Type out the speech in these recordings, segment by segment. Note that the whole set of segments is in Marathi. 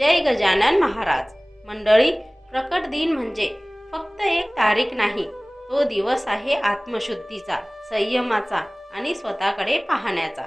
जय गजानन महाराज. मंडळी प्रकट दिन म्हणजे फक्त एक तारीख नाही तो दिवस आहे आत्मशुद्धीचा संयमाचा आणि स्वतःकडे पाहण्याचा.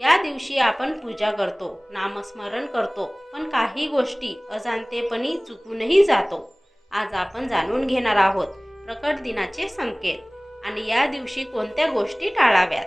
या दिवशी आपण पूजा करतो नामस्मरण करतो पण काही गोष्टी अजाणतेपणी चुकूनही जातो. आज आपण जाणून घेणार आहोत प्रकट दिनाचे संकेत. आणि या दिवशी कोणत्या गोष्टी टाळाव्यात?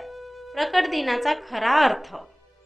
प्रकट दिनाचा खरा अर्थ.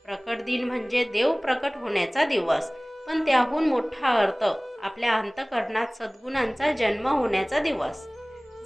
प्रकट दिन म्हणजे देव प्रकट होण्याचा दिवस. पण त्याहून मोठा अर्थ आपल्या अंतकरणात सद्गुणांचा जन्म होण्याचा दिवस.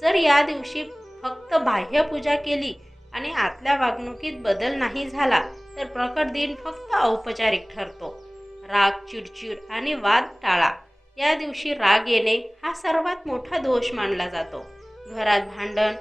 जर या दिवशी फक्त बाह्य पूजा केली आणि आतल्या वागणुकीत बदल नाही झाला तर प्रकट दिन फक्त औपचारिक ठरतो. राग चिडचिड आणि वाद टाळा. या दिवशी राग येणे हा सर्वात मोठा दोष मानला जातो. घरात भांडण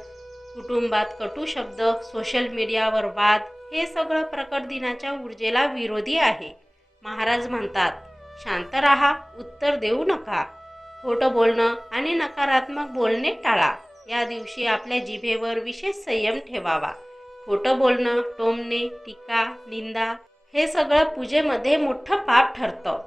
कुटुंबात कटू शब्द सोशल मीडियावर वाद हे सगळं प्रकट दिनाच्या ऊर्जेला विरोधी आहे. महाराज म्हणतात शांत राहा उत्तर देऊ नका. खोटं बोलणं आणि नकारात्मक बोलणे टाळा. या दिवशी आपल्या जिभेवर विशेष संयम ठेवावा. खोटं बोलणं टोमणे टीका निंदा हे सगळं पूजेमध्ये मोठं पाप ठरतं.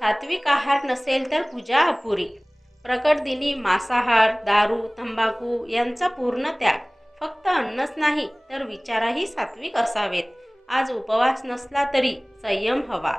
सात्विक आहार नसेल तर पूजा अपुरी. प्रकट दिनी मांसाहार दारू तंबाखू यांचा पूर्ण त्याग. फक्त अन्नच नाही तर विचारही सात्विक असावेत. आज उपवास नसला तरी संयम हवा.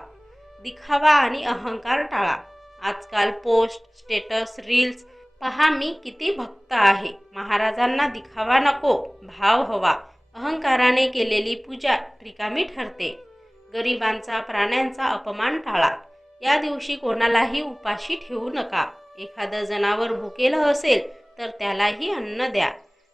दिखावा आणि अहंकार टाळा. आजकाल पोस्ट स्टेटस रील्स पहा मी किती भक्त आहे. महाराजांना दिखावा नको भाव हवा. अहंकाराने केलेली पूजा रिकामी ठरते. गरिबांचा प्राण्यांचा अपमान टाळा. या दिवशी कोणालाही उपाशी ठेवू नका. एखादं जनावर भुकेलं असेल तर त्यालाही अन्न द्या.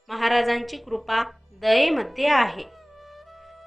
महाराजांची कृपा दयेमध्ये आहे.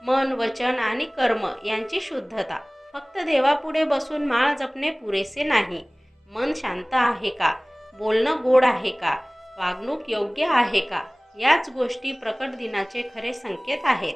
मन वचन आणि कर्म यांची शुद्धता. फक्त देवापुढे बसून माळ जपणे पुरेसे नाही. मन शांत आहे का? बोलणं गोड आहे का? वागणूक योग्य आहे का? याच गोष्टी प्रकट दिनाचे खरे संकेत आहेत.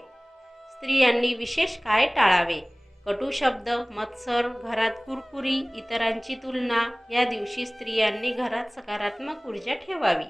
स्त्रियांनी विशेष काय टाळावे? कटू शब्द मत्सर घरात कुरकुरी इतरांची तुलना या दिवशी स्त्रियांनी घरात सकारात्मक ऊर्जा ठेवावी.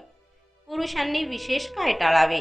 पुरुषांनी विशेष काय टाळावे?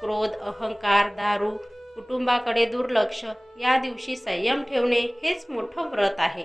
क्रोध अहंकार दारू कुटुंबाकडे दुर्लक्ष या दिवशी संयम ठेवणे हेच मोठं व्रत आहे.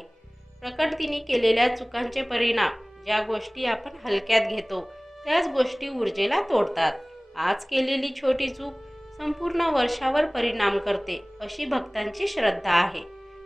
प्रकट केलेल्या चुकांचे परिणाम ज्या गोष्टी आपण हलक्यात घेतो त्याच गोष्टी ऊर्जेला तोडतात. आज केलेली छोटी चूक संपूर्ण वर्षावर परिणाम करते अशी भक्तांची श्रद्धा आहे.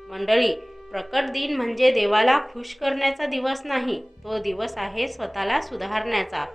मंडळी प्रकट दिन म्हणजे देवाला खुश करण्याचा दिवस नाही तो दिवस आहे स्वतःला सुधारण्याचा.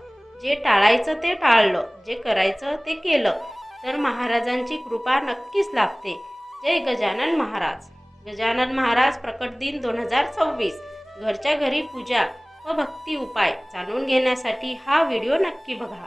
जे टाळायचं ते टाळलं जे करायचं ते केलं तर महाराजांची कृपा नक्कीच लाभते. जय गजानन महाराज. गजानन महाराज प्रकट दिन दोन हजार सव्वीस. घरच्या घरी पूजा व भक्ती उपाय जाणून घेण्यासाठी हा व्हिडिओ नक्की बघा.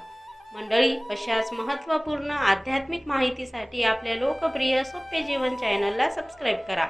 मंडळी अशाच महत्त्वपूर्ण आध्यात्मिक माहितीसाठी आपल्या लोकप्रिय सोपे जीवन चॅनलला सबस्क्राईब करा.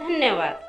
धन्यवाद.